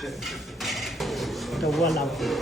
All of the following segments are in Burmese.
တစ်ဝက်လောက်ကျွန်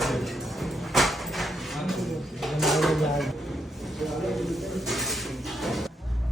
တော်တို့ကြား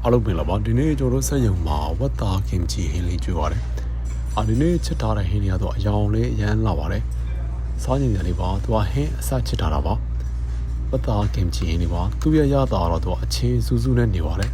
အားလုံးမင်္ဂလာပါဒီနေ့ကျွန်တော်တို့ဆက်ရုံမှာဝတ်သားကင်ချီဟင်းလေးကျွေးပါတယ်အာဒီနေ့ချက်ထားတဲ့ဟင်းလေးကတော့အယောင်လေးအရန်လာပါတယ်စားနေတယ်လေးပါသူကဟင်းအစချက်ထားတာပါဝတ်သားကင်ချီဟင်းလေးပါသူ့ရဲ့ရတာတော့သူကအချင်းစူးစူးနဲ့နေပါတယ်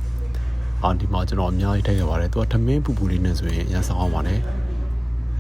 အာဒီမှာကျွန်တော်အများကြီးထည့်ရပါတယ်သူကထမင်းပူပူလေးနဲ့ဆိုရင်အရန်ဆောင်အောင်ပါတယ်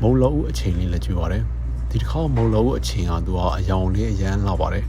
မုံလောဦးအချိန်လေးလည်းကျွေးပါတယ်ဒီတစ်ခါမုံလောဦးအချိန်ကသူကအယောင်လေးအရန်လာပါတယ်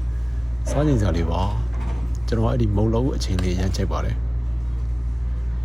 စားနေကြလေးပါကျွန်တော်အဲ့ဒီမုံလောဦးအချိန်လေးအရန်ချိတ်ပါတယ်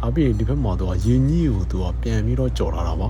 အပြင်ဒီဘက်မှာသူကရင်ကြီးကိုသူကပြန်ပြီးတော့ကြော်လာတာပါ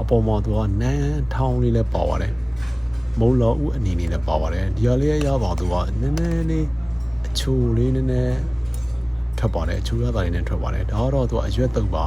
အပေါ်မှာသူကနန်းထောင်းလေးလည်းပါပါတယ်မုံလောဦးအနေနဲ့လည်းပါပါတယ်ဒီဟာလေးရပါသူကနည်းနည်းလေးအချိုလေးနည်းနည်းထွက်ပါတယ်အချိုရတာလေးနဲ့ထွက်ပါတယ်ဒါကတော့သူကအရွက်တုပ်ပါ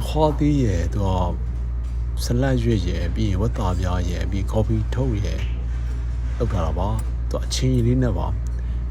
တခေါ်သေးရဲ့သူကဆလတ်ရွက်ရဲ့ပြီးရင်ဝတ်သားပြားရဲ့ပြီးကော်ဖီထုတ်ရဲ့လောက်တာပါသူအချင်းကြီးလေးနဲ့ပါ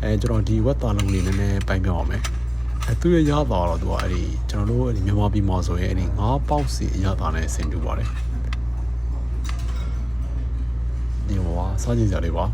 အဲကျွန်တော်ဒီဝက်သားလုံးလေးနည်းနည်းပိုင်းပြောအောင်မယ်အဲသူရဲ့ရတာတော့သူကအဲ့ဒီကျွန်တော်တို့အဲ့ဒီမြန်မာပြည်မှာဆိုရင်အဲ့ဒီငါးပေါက်စီအရတာနဲ့ဆင်တူပါတယ်ဒီမှာစားကြည့်ကြလေးပါ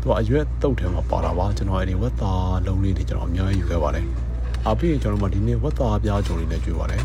သူကအရွက်တုတ်ထဲမှာပါတာပါကျွန်တော်အဲ့ဒီဝက်သားလုံးလေးတွေကျွန်တော်အများကြီးယူခဲ့ပါတယ်အပြီးရင်ကျွန်တော်တို့ဒီနေ့ဝက်သားပြားကြုံလေးနဲ့ကျွေးပါတယ်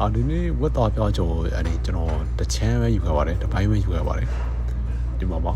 အာဒီနေ့ဝက်သားပြားကြုံအဲ့ဒီကျွန်တော်တစ်ချမ်းပဲယူခဲ့ပါတယ်တစ်ပိုင်းပဲယူခဲ့ပါတယ်ဒီမှာပါ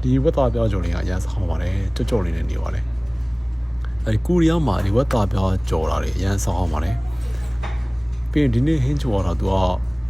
ဒီဝက်သားပြောကြုံလေးကအရန်ဆောင်းပါတယ်ကြော့ကြော့လေးနဲ့နေပါတယ်အဲဒီကိုရီးယားမှာဒီဝက်သားပြောကြော်တာတွေအရန်ဆောင်းပါတယ်ပြီးရင်ဒီနေ့ဟင်းကြော်တာသူက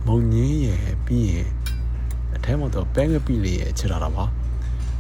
မုံငင်းရယ်ပြီးရင်အထဲမှာတော့ပဲငပိလေးရယ်ချက်လာတာပါ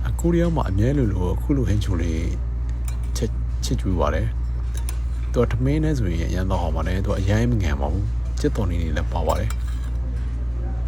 အကိုရီးယားမှာအမြဲလိုလိုအခုလိုဟင်းချိုလေးချက်ချစ်ကြွေးပါတယ်သူကထမင်းနဲ့ဆိုရင်အရန်တော့ဟောပါတယ်သူကအရင်မငန်ပါဘူး စစ်တော်နေနေလည်းပါပါတယ်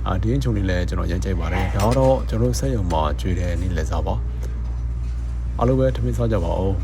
အာဒီရင်ချုံလေးလည်းကျွန်တော်ရမ်းကြိုက်ပါတယ်ဒါတော့ကျွန်တော်တို့ဆက်ရုံမှာကျွေးတဲ့နေ့လက်စားပါအားလုံးပဲထမင်းစားကြပါဦး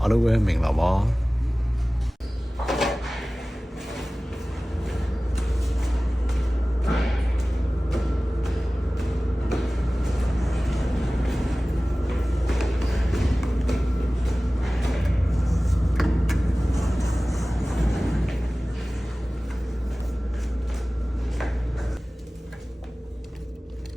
အားလုံးပဲမင်္ဂလာပါ